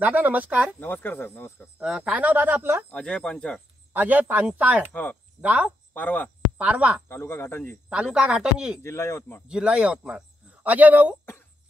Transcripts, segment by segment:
दादा नमस्कार. नमस्कार सर. नमस्कार. अं, काय नाव दादा आपलं? अजय पांचाळ. अजय पांचाळ. हो. गाव? पारवा. पारवा. तालुका घाटंजी. तालुका घाटंजी. जिल्हा यवतमाळ. जिल्हा यवतमाळ. अजय भाऊ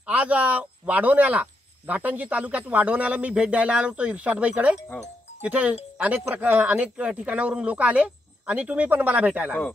आज अं, वाढवण्याला घाटंजी तालुक्यात वाढवण्याला मी भेट द्यायला आलो होतो इर्षादबाईकडे हो. तिथे अनेक प्रकार अनेक ठिकाणावरून लोक आले आणि तुम्ही पण मला भेटायला आले. हो.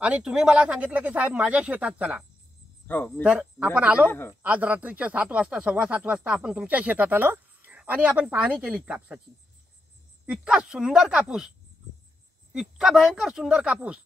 आणि तुम्ही मला सांगितलं की साहेब माझ्या शेतात चला. हो मी- तर मी आपण आलो. हो. आज रात्रीच्या सात वाजता सव्वा सात वाजता आपण तुमच्या शेतात आलो. आणि आपण पाहणी केली कापसाची. इतका सुंदर कापूस. इतका भयंकर सुंदर कापूस.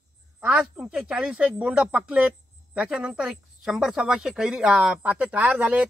आज तुमचे चाळीस एक बोंड पकलेत. त्याच्यानंतर एक शंभर सव्वाशे कैरी पाते तयार झालेत.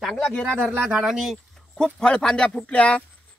चांगला घेरा धरला झाडांनी. खूप फळफांद्या फुटल्या.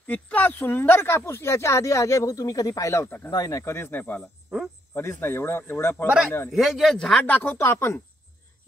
इतका सुंदर कापूस याच्या आधी आगे भाऊ तुम्ही कधी पाहिला होता का? नाही नाही कधीच नाही पाहिला? कधीच नाही. एवढ्या एवढ्या हे जे झाड दाखवतो आपण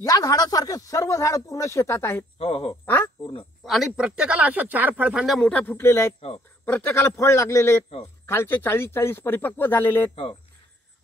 या झाडासारखे सर्व झाड पूर्ण शेतात आहेत. हो हो. हा पूर्ण. आणि प्रत्येकाला अशा चार फळफांद्या मोठ्या फुटलेल्या आहेत. हो. प्रत्येकाला फळ लागलेले आहेत. हो. खालचे चाळीस चाळीस परिपक्व झालेले आहेत. हो.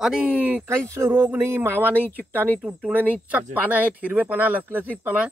आणि काहीच रोग नाही मावा नाही चिकटा नाही तुडतुणे नाही चक पानं आहेत हिरवेपणा लसलसीतपणा.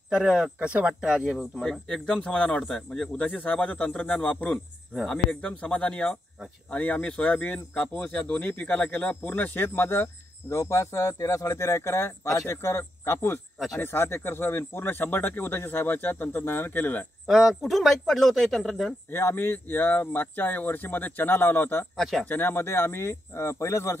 तर अं, कसं वाटतं अजय भाऊ तुम्हाला? एक- एकदम समाधान वाटत आहे म्हणजे उदासी साहेबाचं तंत्रज्ञान वापरून हा. आम्ही एकदम समाधानी आहोत. अच्छा. आणि आम्ही सोयाबीन कापूस या दोन्ही पिकाला केलं. पूर्ण शेत माझं जवळपास तेरा साडेतेरा एकर आहे. पाच. एकर कापूस. आणि सात एकर सोयाबीन. पूर्ण शंभर टक्के उदासी साहेबाच्या तंत्रज्ञानाने केलेलं आहे. कुठून माहीत पडलं होतं हे तंत्रज्ञान? हे आम्ही या मागच्या वर्षीमध्ये चना लावला होता. चण्यामध्ये आम्ही पहिलंच वर्ष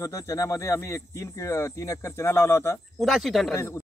होतं. चण्यामध्ये आम्ही एक तीन तीन एकर चना लावला होता. उदासी तंत्रज्ञान.